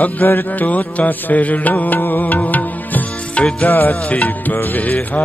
अगर तो फिदा थी पवे हा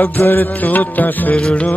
अगर तो तसरड़ो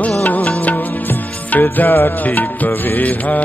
फिदा थी पवे हा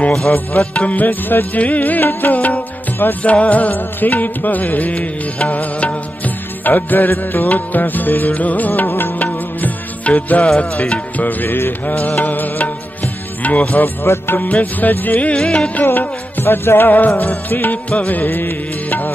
मोहब्बत में सजे दो अदा थी पवे हा अगर तो तसरड़ो फिदा थी पवे हा मोहब्बत में सजे तो अदा थी पवे हा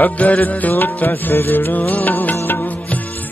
अगर तो तसरणो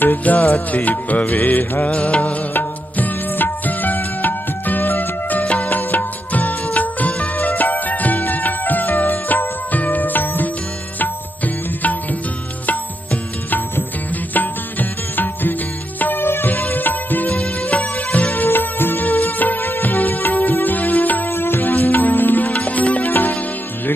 फिदा थी पवे हा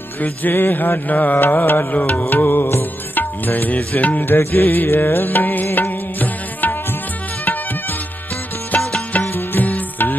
लिख जे हनालो नई ज़िंदगी में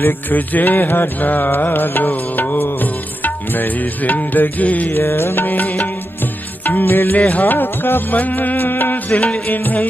लिख जे हनालो नई ज़िंदगी में मिले हा का मंजिल, इन्हें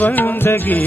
बंदगी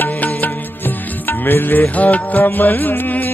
में मिले हा का मंजिल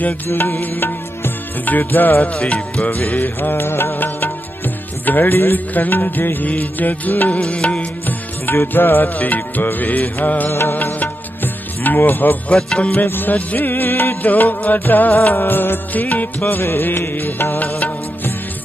जग जुदा थी पवे हा। घड़ी ही जग जुदा थी पवे हा मोहब्बत में सजी जो अदा थी पवे हा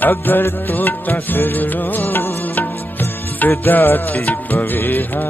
अगर तो तसरो विदाति पवेहा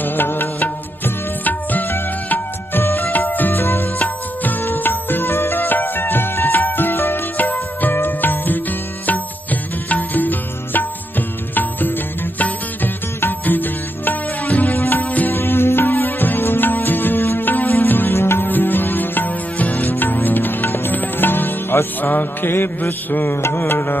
असांखे बि सुहिणा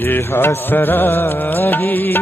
थिए हा। सराही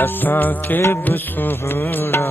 असांखे बि सुहिणा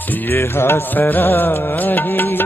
थिए हा। सराही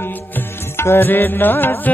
करे नाज़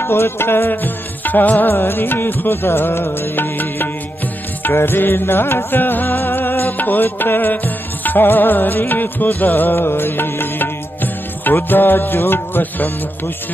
पुत, सारी खुदाई। करे नाज़ पुत, सारी खुदाई। खुदा जो कसम खुश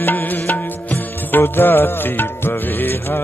खुदा थी पवे हा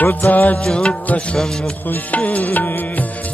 खुदा जो कसम खुश,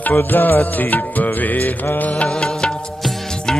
खुदा थी पवे हा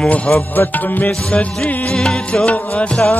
मोहब्बत में सजी जो अदा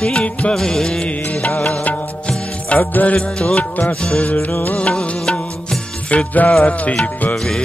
थी पवे हा अगर तो तसड़ो फिदा थी पवे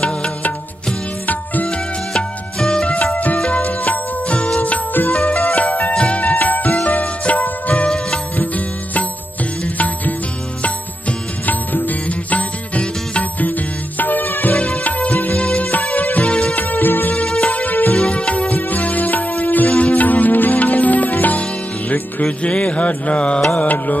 लिख जे हनालो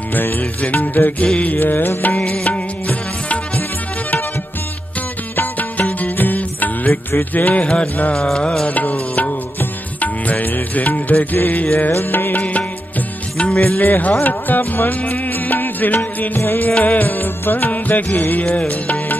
नई ज़िंदगी में। लिख जे हनालो नई ज़िंदगी में। मिले हा का मंजिल, इन्हें बंदगी में।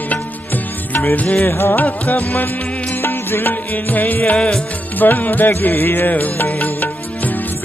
मिले हा का मंजिल, इन्हें बंदगी में।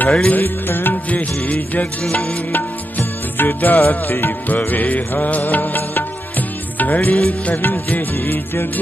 घड़ी खंज ही जग जुदा थी पवे हा ही जग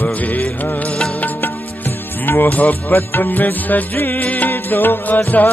पवे हा मोहब्बत में सजी दो अदा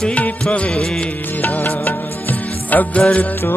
थी हा अगर तो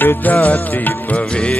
फिदा थी पवे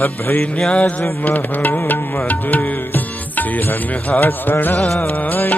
न्याज महम् मदु सिहन हसणाय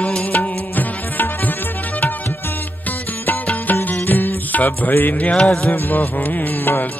सभ न्याज महम्मद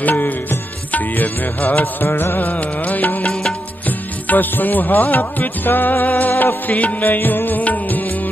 सिहन हसण पशु हा पिता कापि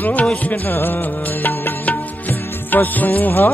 रोशनायूं पशु हा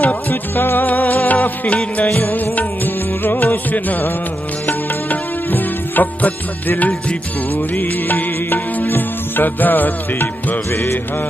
काफ़ी नू रोशनायूं फ़क़त दिल जी पूरी सदा थी पवे हा।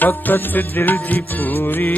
फ़क़त दिल जी पूरी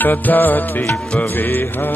सदा थी पवे हा।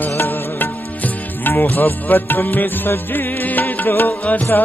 मोहब्बत में सजदो अदा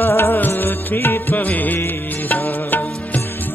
थी पवे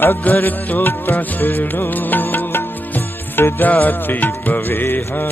अगर तो तसड़ो फिदा थी पवे हा।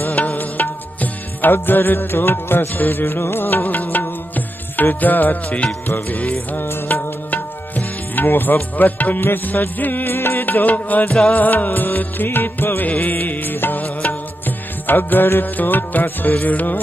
अगर तो तसड़ो फिदा थी पवे हा मोहब्बत में सजदो अदा थी पवे अगर तो तसड़ो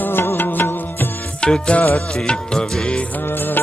फिदा थी पवे हा